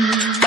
Mm-hmm.